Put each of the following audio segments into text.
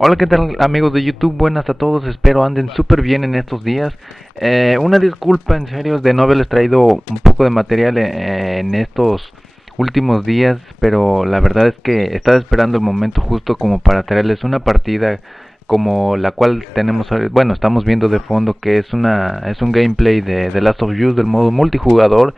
Hola, ¿qué tal amigos de YouTube? Buenas a todos, espero anden súper bien en estos días. Eh, una disculpa en serio de no haberles traído un poco de material eh, en estos últimos días, pero la verdad es que estaba esperando el momento justo como para traerles una partida como la cual tenemos, bueno, estamos viendo de fondo que es una es un gameplay de The Last of Us del modo multijugador.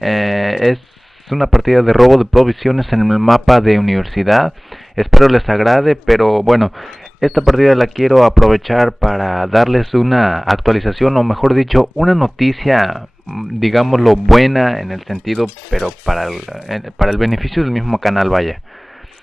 Eh, es una partida de robo de provisiones en el mapa de universidad. Espero les agrade, pero bueno, esta partida la quiero aprovechar para darles una actualización o mejor dicho, una noticia, mm, digámoslo buena en el sentido, pero para el, para el beneficio del mismo canal, vaya.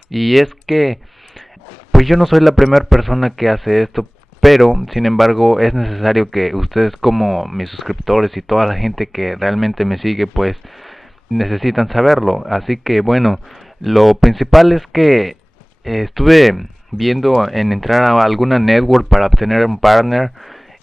Y es que, pues yo no soy la primera persona que hace esto, pero sin embargo es necesario que ustedes como mis suscriptores y toda la gente que realmente me sigue, pues necesitan saberlo. Así que bueno, lo principal es que eh, estuve viendo en entrar a alguna network para obtener un partner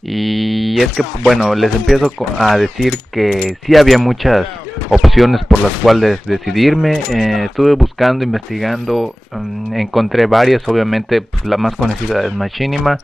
y es que bueno les empiezo a decir que sí había muchas opciones por las cuales decidirme eh, estuve buscando investigando mm, encontré varias obviamente pues, la más conocida es Machinima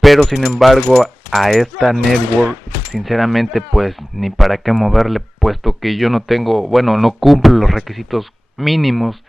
pero sin embargo a esta network sinceramente pues ni para qué moverle puesto que yo no tengo bueno no cumplo los requisitos mínimos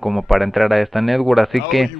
como para entrar a esta network. Así que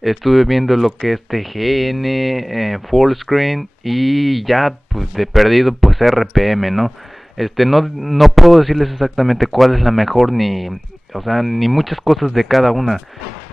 estuve viendo lo que es TGN eh, full screen y ya pues de perdido pues RPM no este no no puedo decirles exactamente cuál es la mejor ni o sea ni muchas cosas de cada una.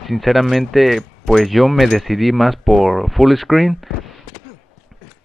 Sinceramente pues yo me decidí más por full screen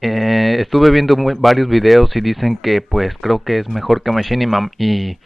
eh, estuve viendo varios videos y dicen que pues creo que es mejor que Machinima y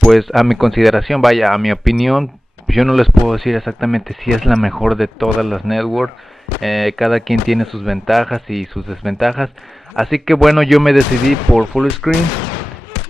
pues a mi consideración, vaya, a mi opinión, yo no les puedo decir exactamente si es la mejor de todas las networks. Eh, cada quien tiene sus ventajas y sus desventajas. Así que bueno, yo me decidí por full screen.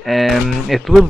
Em, estuve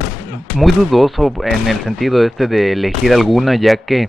muy dudoso en el sentido este de elegir alguna ya que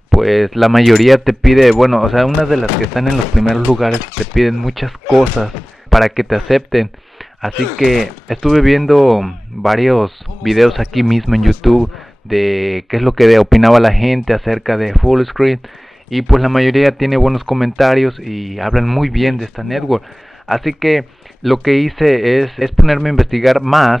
pues la mayoría te pide, bueno, o sea, unas de las que están en los primeros lugares te piden muchas cosas para que te acepten. Así que estuve viendo varios videos aquí mismo en YouTube de qué es lo que opinaba la gente acerca de Full Screen y pues la mayoría tiene buenos comentarios y hablan muy bien de esta network. Así que lo que hice es, es ponerme a investigar más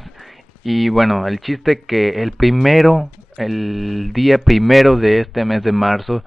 y bueno, el chiste que el primero el día primero de este mes de marzo,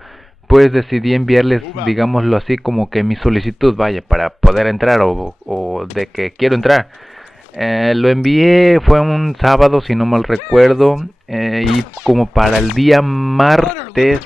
pues decidí enviarles, digámoslo así, como que mi solicitud, vaya, para poder entrar o, de que quiero entrar. Eh, lo envié, fue un sábado, si no mal recuerdo, eh, y como para el día martes,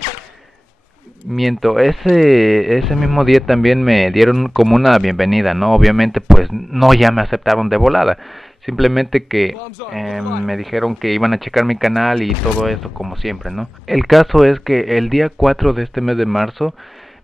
miento, ese, ese mismo día también me dieron como una bienvenida, ¿no? Obviamente, pues no ya me aceptaron de volada Simplemente que em, me dijeron que iban a checar mi canal y todo eso como siempre, ¿no? El caso es que el día 4 de este mes de marzo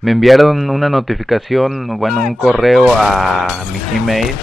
me enviaron una notificación, bueno, un correo a mi email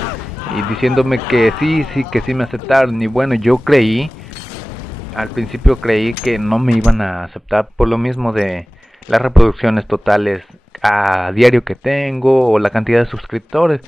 y diciéndome que sí, sí, que sí me aceptaron. Y bueno, yo creí, al principio creí que no me iban a aceptar por lo mismo de las reproducciones totales a diario que tengo o la cantidad de suscriptores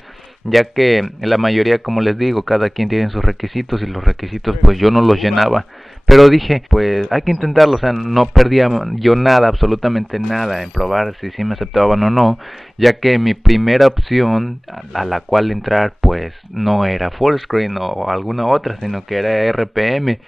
ya que la mayoría, como les digo, cada quien tiene sus requisitos y los requisitos pues yo no los llenaba. Pero dije, pues hay que intentarlo, o sea, no perdía yo nada, absolutamente nada en probar si sí me aceptaban o no, ya que mi primera opción a la cual entrar pues no era full screen o alguna otra, sino que era RPM.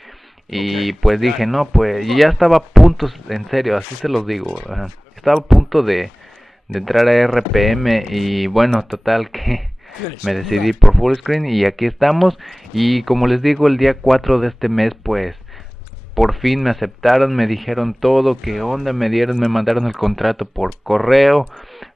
Y pues dije, no, pues ya estaba a punto, en serio, así se los digo, estaba a punto de, de entrar a RPM y bueno, total que me decidí por full screen y aquí estamos y como les digo el día 4 de este mes pues por fin me aceptaron, me dijeron todo, qué onda, me dieron, me mandaron el contrato por correo,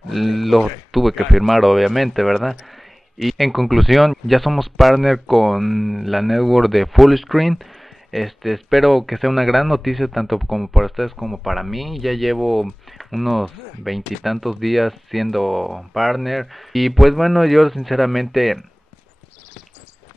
lo tuve que firmar obviamente, ¿verdad? Y en conclusión, ya somos partner con la network de Full Screen. Este, espero que sea una gran noticia tanto como para ustedes como para mí. Ya llevo unos veintitantos días siendo partner. Y pues bueno, yo sinceramente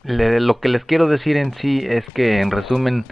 lo que les quiero decir en sí es que en resumen,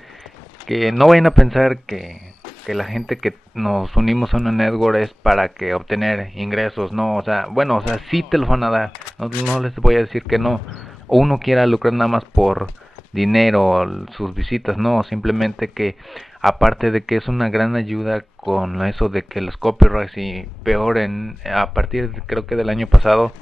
que no vayan a pensar que, que la gente que nos unimos a una network es para que obtener ingresos, no, o sea, bueno, o sea, sí te lo van a dar, no, no les voy a decir que no, o uno quiera lucrar nada más por dinero sus visitas, no, simplemente que aparte de que es una gran ayuda con eso de que los copyrights y peor en a partir creo que del año pasado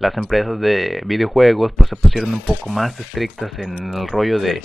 las empresas de videojuegos pues se pusieron un poco más estrictas en el rollo de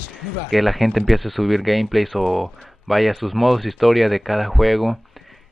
que la gente empiece a subir gameplays o vaya sus modos historia de cada juego.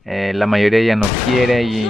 Eh, la mayoría ya no quiere y,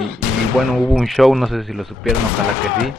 bueno hubo un show no sé si lo supieron ojalá que sí.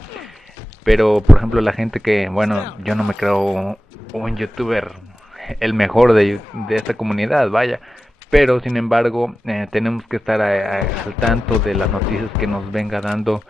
Pero por ejemplo la gente que bueno yo no me creo un youtuber el mejor de, de esta comunidad, vaya. Pero sin embargo, eh, tenemos que estar al tanto de las noticias que nos venga dando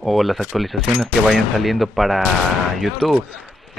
o las actualizaciones que vayan saliendo para YouTube.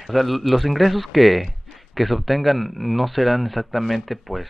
O sea, los ingresos que, que se obtengan no serán exactamente pues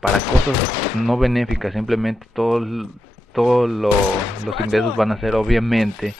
para cosas no benéficas, simplemente todos todo los ingresos van a ser obviamente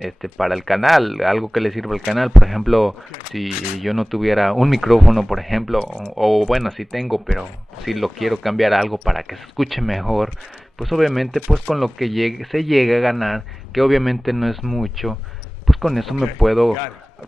este para el canal, algo que le sirva al canal, por ejemplo, si yo no tuviera un micrófono, por ejemplo, o, bueno, si tengo, pero si lo quiero cambiar a algo para que se escuche mejor, pues obviamente pues con lo que llegue, se llega a ganar, que obviamente no es mucho, pues con eso me puedo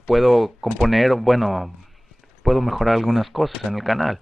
puedo componer, bueno, puedo mejorar algunas cosas en el canal.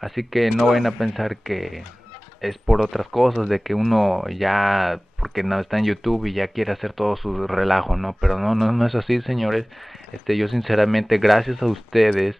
Así que no vayan a pensar que es por otras cosas, de que uno ya, porque no está en YouTube y ya quiere hacer todo su relajo, ¿no? Pero no, no, no es así, señores. Este, yo sinceramente, gracias a ustedes,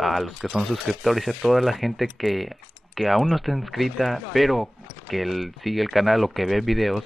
a los que son suscriptores y a toda la gente que, que aún no está inscrita, pero que sigue el canal o que ve videos,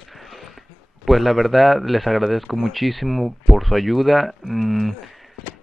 pues la verdad les agradezco muchísimo por su ayuda. Mm,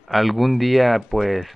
algún día, pues,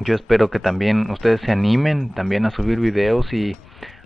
yo espero que también ustedes se animen también a subir videos y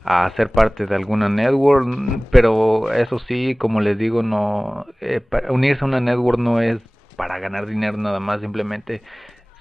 a ser parte de alguna network, pero eso sí, como les digo, no eh, unirse a una network no es para ganar dinero nada más, simplemente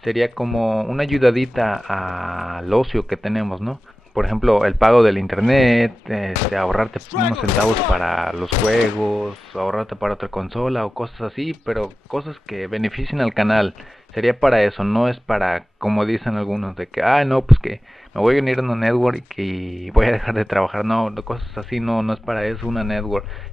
sería como una ayudadita al ocio que tenemos, ¿no? Por ejemplo, el pago del internet, este, ahorrarte unos centavos para los juegos, ahorrarte para otra consola o cosas así, pero cosas que beneficien al canal. Sería para eso, no es para, como dicen algunos, de que, ah, no, pues que me voy a unir a una network y voy a dejar de trabajar. No, cosas así no, no es para eso una network.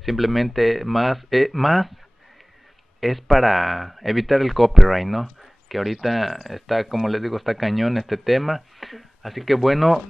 Simplemente más, eh, más es para evitar el copyright, ¿no? Que ahorita está, como les digo, está cañón este tema. Así que bueno,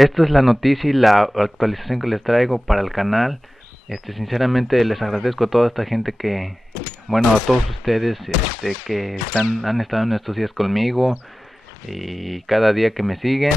esta es la noticia y la actualización que les traigo para el canal. Este, sinceramente les agradezco a toda esta gente que, bueno, a todos ustedes este, que están, han estado en estos días conmigo y cada día que me siguen.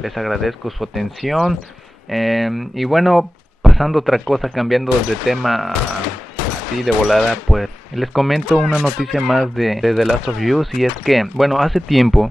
Les agradezco su atención. Em, y bueno, pasando otra cosa, cambiando de tema así de volada, pues les comento una noticia más de, The Last of Us. Y es que, bueno, hace tiempo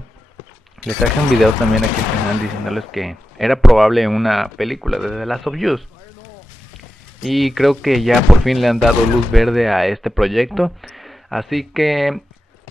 les traje un video también aquí al canal diciéndoles que era probable una película de The Last of Us. Y creo que ya por fin le han dado luz verde a este proyecto. Así que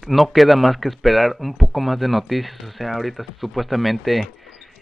no queda más que esperar un poco más de noticias. O sea, ahorita supuestamente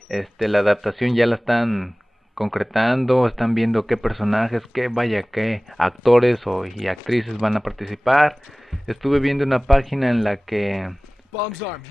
este, la adaptación ya la están concretando, están viendo qué personajes, qué vaya, qué actores o, y actrices van a participar. Estuve viendo una página en la que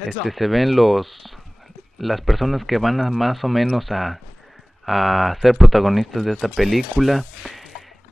este, se ven los las personas que van a más o menos a, a ser protagonistas de esta película.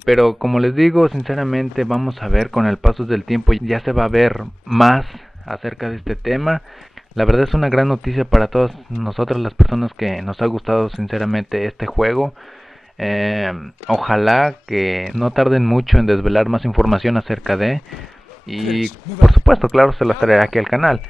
Pero como les digo, sinceramente vamos a ver con el paso del tiempo, ya se va a ver más acerca de este tema. La verdad es una gran noticia para todas nosotras las personas que nos ha gustado sinceramente este juego. Eh, ojalá que no tarden mucho en desvelar más información acerca de y por supuesto, claro, se las traeré aquí al canal.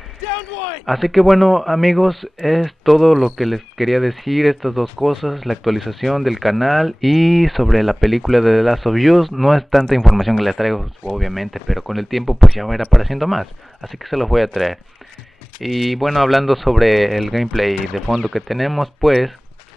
Así que bueno amigos, es todo lo que les quería decir, estas dos cosas, la actualización del canal y sobre la película de The Last of Us. No es tanta información que les traigo, obviamente, pero con el tiempo pues ya va a ir apareciendo más, así que se los voy a traer. Y bueno, hablando sobre el gameplay de fondo que tenemos, pues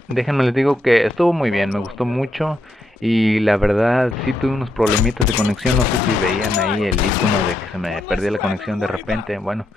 déjenme les digo que estuvo muy bien, me gustó mucho. Y la verdad sí tuve unos problemitas de conexión, no sé si veían ahí el icono de que se me perdió la conexión de repente, bueno.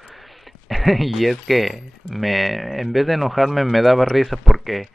y es que me en vez de enojarme me daba risa porque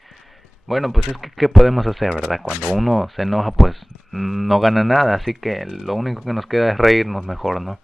bueno, pues es que qué podemos hacer, ¿verdad? Cuando uno se enoja pues no gana nada, así que lo único que nos queda es reírnos mejor, ¿no?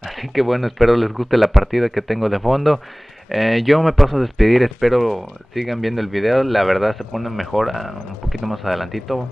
Así que bueno, espero les guste la partida que tengo de fondo. Eh, yo me paso a despedir, espero sigan viendo el video, la verdad se pone mejor ah, un poquito más adelantito.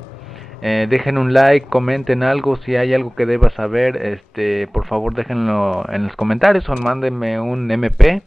Eh, dejen un like, comenten algo, si hay algo que deba saber, este, por favor déjenlo en los comentarios o mándenme un MP.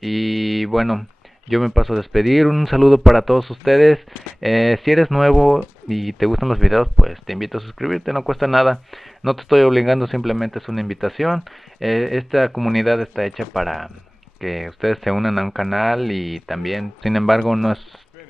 Y bueno, yo me paso a despedir. Un saludo para todos ustedes. Eh, si eres nuevo y te gustan los videos, pues te invito a suscribirte, no cuesta nada. No te estoy obligando, simplemente es una invitación. Eh, esta comunidad está hecha para que ustedes se unan a un canal y también, sin embargo, no es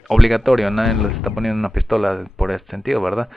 obligatorio, nadie les está poniendo una pistola por este sentido, ¿verdad?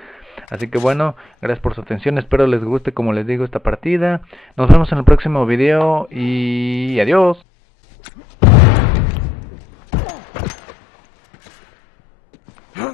Así que bueno, gracias por su atención, espero les guste como les digo esta partida. Nos vemos en el próximo video y adiós.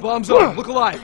Bombs up. Look alive.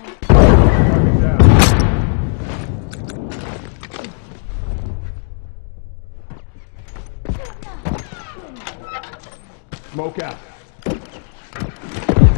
Smoke out.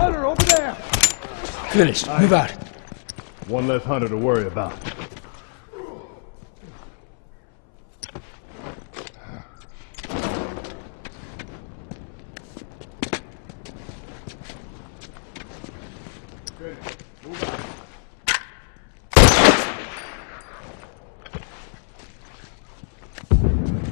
Hunter, over there. Finished. Move out. One less hunter to worry about.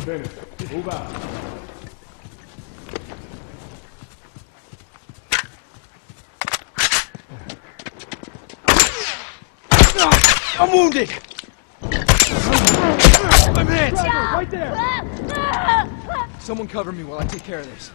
Finish. Move out. I'm wounded. I'm. Right there. Someone cover me while I take care of this.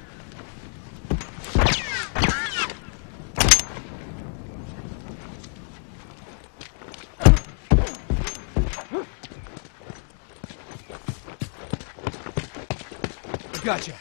Gotcha.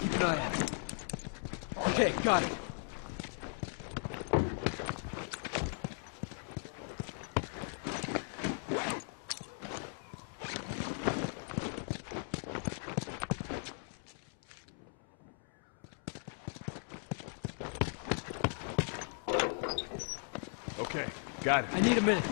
Keep an eye out. Okay, got it. Okay, got it. I need a minute.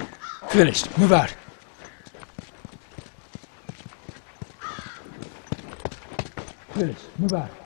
Finished. Move out. Finished. Move out.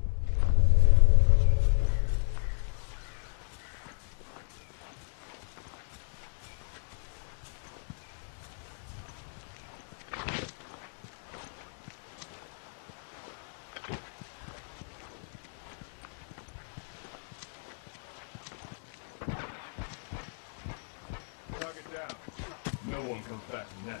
One comes back from that.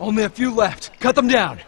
Only a few left. Cut them down.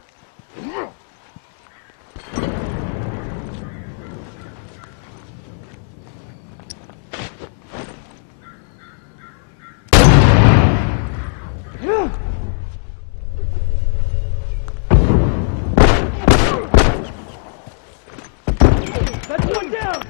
That's one down.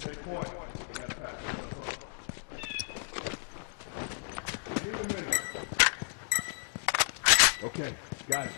Take point. We got past Need a minute. Okay, got it.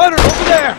Hunter, over there.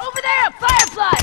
Over there, Firefly!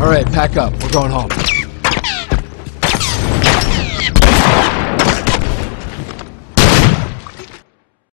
All right, pack up. We're going home.